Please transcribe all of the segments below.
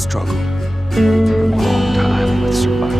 struggle for a long time with survival.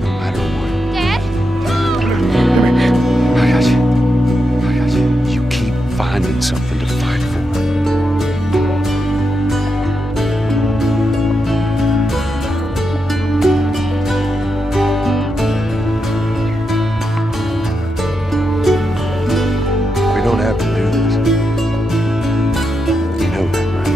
No matter what. Dad? You keep finding something to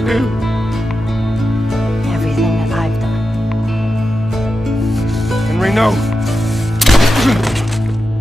always. Everything that I've done. Henry, no!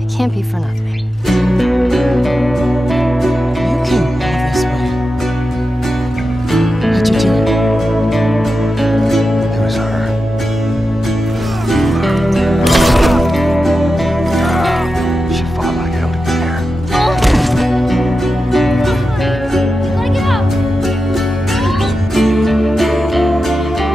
It can't be for nothing.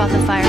about the fire.